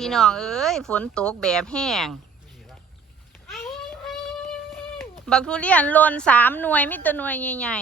พี่น้องเอ้ยฝนตกแบบแห้ง บักทุเรียนล่นสามหน่วยมิตรหน่วยใหญ่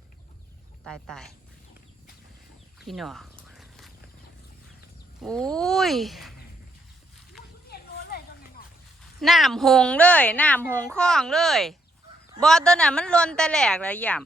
ๆ ตายตายพี่น้องอุ้ยน้ำหงเลยน้ำหงคลองเลยบอตัวน่ะมันล่นแต่แหลกแล้วย่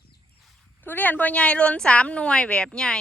ำทุเรียนพอใหญ่ล่นสามหน่วยแบบใหญ่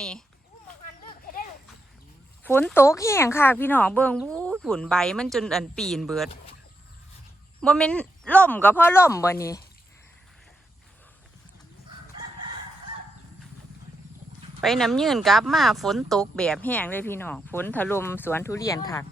ฝนตกแห้งค่ะพี่น้องเบิ่งวู้ฝนใบมันจนอันปีนเบิดบ่แม่นล่มก็เพราะล่มบ่นี่ไปน้ำยืนกลับมาฝนตกแบบแห้งเลยพี่น้องฝนถล่มสวนทุเรียนคัก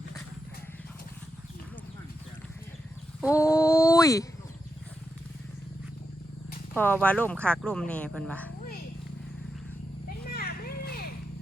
อุ้ยพอว่าล่มคักล่มแน่เพิ่นว่า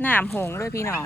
น้ำหงเลยพี่น้อง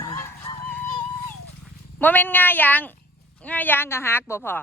โมเมนง่ายยางง่ายยางกับฮักบ่พอ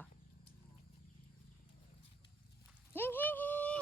ฮิงฮิงฮิง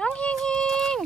น้องฮิงฮิง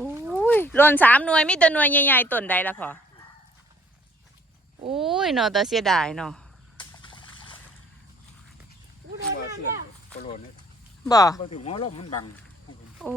อุ้ยหล่นสามหน่วยมีแต่หน่วยใหญ่ๆต้นใดละพออุ้ยเนาะแต่เสียดายเนาะว่าเสื่อมกระโดดนี่บ่พอถึงหัวลมมันบังโอ้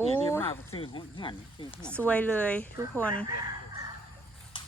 โหดีดีมากซื้อหัวเหียนซื้อเหียนสวยเลยทุกคน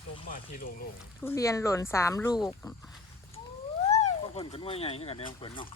ต้มมาที่โล่งทุเรียนหล่นสามลูกก็คนกันว่าใหญ่ให้กันเดียวเพิ่นเนาะ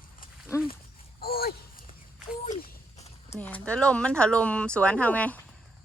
เนี่ยแต่ลมมันถล่มสวนเท่าไง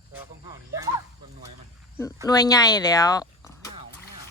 แต่ว่าของเฮานี่ยังคนหน่วยมันหน่วยใหญ่แล้ว หนาวมาก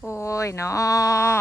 โอ้ยเนาะ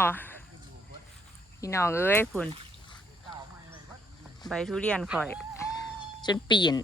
พี่น้องเอ้ยคุณ ใบทุเรียนข่อย จนปีน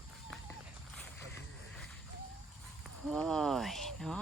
โอ้ยเนา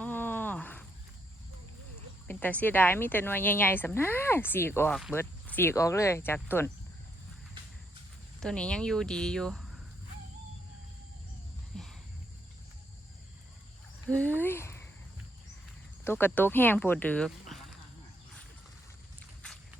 ะเป็นแต่เสียดายมีแต่หน่วยใหญ่ๆสำนักสีกออกเบิดสีกออกเลยจากต้นตัวนี้ยังอยู่ดีอยู่เฮ้ยตกกระตกแห้งโปวดดึก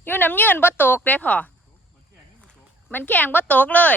อยู่น้ำยืนบ่ตกได้พอมันแกงบ่ตกเลย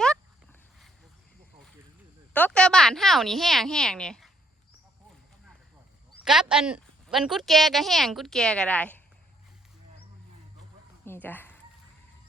จัก ตกแต่บ้านเฮานี่แห้งแห้งนี่กับอันอันกุดแกก็แห้งกุดแกก็ได้ นี่จ้ะ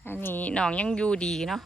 อันนี้น้องยังอยู่ดีเนาะ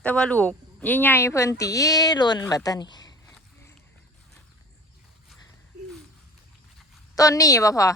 แต่ว่าลูกใหญ่ๆเพิ่นตีล่นบัดตานี้ต้นนี้บ่พอ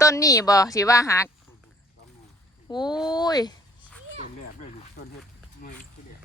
ต้นนี้บ่สิว่าหักองหน่วย อุ้ย ต้นแรกเลยนี่ต้นเฮ็ดหน่วยที่เดียว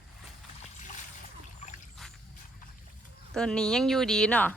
ต้นนี้ยังอยู่ดีเนาะ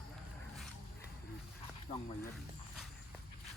ต้องไว้เยอะ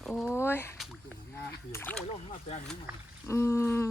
โอ้ยนี่คืองานเสียวโอ้ยลมมาแปลงนี้ใหม่อืม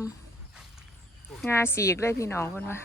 งาสีกเลยพี่น้องคนว่า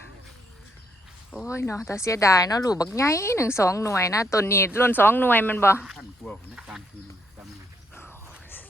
โอ้ยเนาะแต่เสียดายเนาะลูกบักใหญ่หนึ่งสองหน่วยนะต้นนี้ล้นสองหน่วยมันบ่พันกลัวของในการคืนจำนี่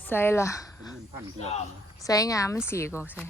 ใส่ละเป็นเงินพันกลัวของใส่งามันสีกออกใส่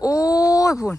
โอ้ยพุ่น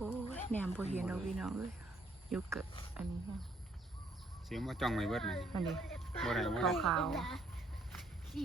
โอ้ยแหนมพอเห็นเราพี่น้องเอ้ยอยู่เกิดอันนี้นะเสียงว่าจ้องไว้เบิดนี่อันนี้บ่ได้บ่ได้ขาว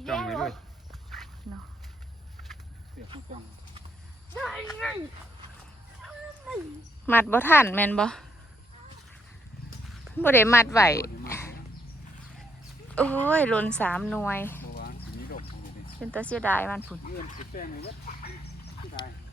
จ้องไว้ด้วยๆเนาะเสียงจ้องมัดบ่ทันแม่นบ่บ่ได้มัดไว้บ่ได้มากโอ้ยหล่นสามหน่วยเพราะว่ามีดอกของมันเองเป็นตาเสียดายมันพุ่นเงินสิแปลง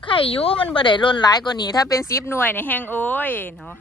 ไข่ยูมันบ่ได้หล่นหลายกว่านี้ ถ้าเป็นสิบหน่วยในแห้งโอ้ยเนาะ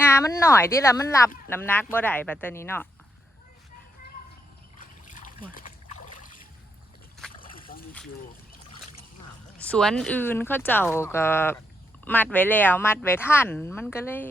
งามันหน่อยดิละมันรับน้ำหนักบ่ได้ปัตตานี้เนาะสวนอื่นเขาเจ้าก็มัดไว้แล้วมัดไว้ท่าน มันก็เลย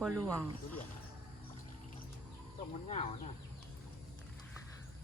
บ่หลวง ต้มมันเงาเนี่ย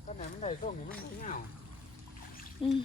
ต้นไหนมันได้ส้มนี่มันไม่เงาอืม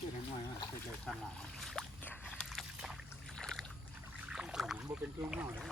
ชื่อหน่อยอะคือเลยตันหลังต้นมันบ่เป็นเครื่องเงาเลย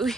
อุ้ย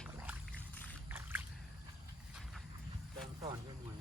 แดงซ่อนเรื่องหน่อย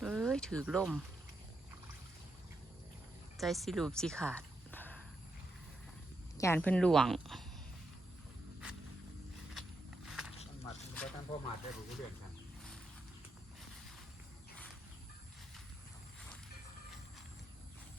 เอ้ยถือลม ใจสิรูปสิขาด ยานเพิ่นหลวง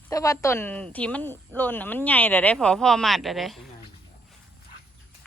แต่ว่าต้นที่มันหล่นน่ะมันใหญ่แต่ได้พอพอมัดแต่ได้ยังไง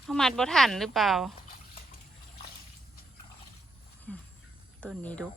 พ่อมัดบ่ทันหรือเปล่าต้นนี้ดู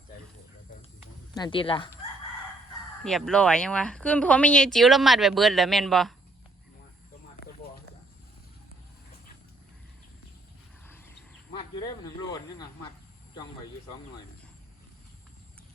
นั่นติล่ะเรียบร้อยยังวะคือพอไม่ใหญ่จิ๋วแล้วมัดไว้เบิดแล้วแม่นบ่ ตัวมัดตัวบอจ้ะ มัดอยู่ได้มันถึงโลนยังไงมัดจ้องไว้อยู่สองหน่วยน่ะ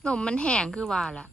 ลมมันแห้งคือว่าล่ะ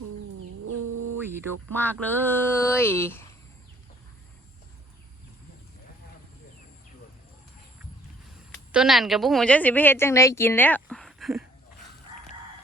อุ้ยดกมากเลย ตัวนั้นกับบุหูจะสิไปเฮ็ดจังได้กินแล้ว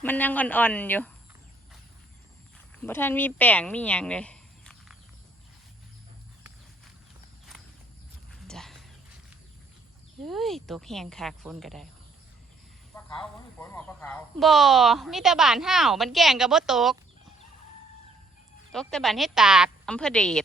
มันยังอ่อนๆอยู่บ่ท่านมีแป้งมีหยังเลยจ้ะ เฮ้ยตกแห้งคากฝนก็ได้ปลาขาวผมมีผลหมอปลาขาวบ่มีแต่บ้านห้าวมันแกล้งกับบ่ตก ตกแต่บ้านให้ตากอำเภอเดช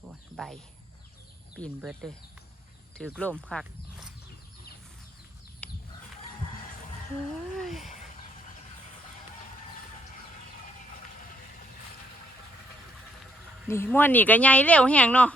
โอ้ยใบปีนเบิดเลยถือกลมคักเฮ้ยนี่ม่วนนี่ก็ใหญ่เร็วแห้งเนาะ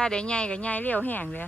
ถ้าได้ใหญ่ก็ใหญ่เร็วแห้งเลย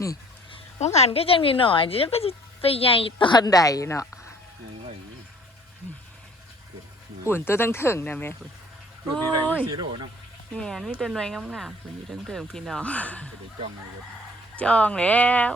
นี่มองหันก็จังนิดหน่อยจะไปไปใหญ่ตอนใดเนาะในไว้อย่างนี้ปุ่นตัวตั้งถึงนะแม่คุณดูดีเลยโอ้ยมีซีโร่เนาะแม่นมีแต่หน่วยงามๆปุ่นอยู่ตั้งถึงพี่น้องจะได้จ้องเอาไว้จองแล้ว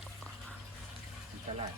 อันตราย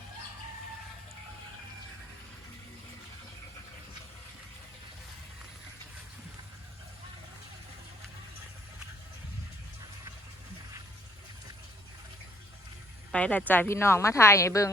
ไป ละจ่าพี่น้องมาถ่ายให้เบิง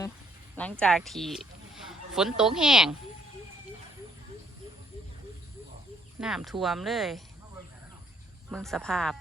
หลังจากที่ฝนตกแห้งน้ำท่วมเลยเมืองสภาพ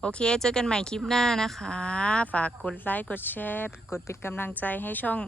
โอเค เจอกันใหม่คลิปหน้านะคะ ฝากกดไลค์ กดแชร์ กดเป็นกำลังใจให้ช่อง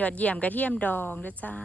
ยอดเยี่ยมกระเทียมดองด้วยจ้า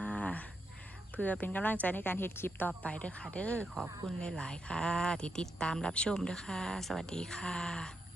เพื่อเป็นกำลังใจในการเฮ็ดคลิปต่อไปเด้อค่ะ เด้อ ขอบคุณหลาย ๆ ค่ะ ที่ติดตามรับชมเด้อค่ะ สวัสดีค่ะ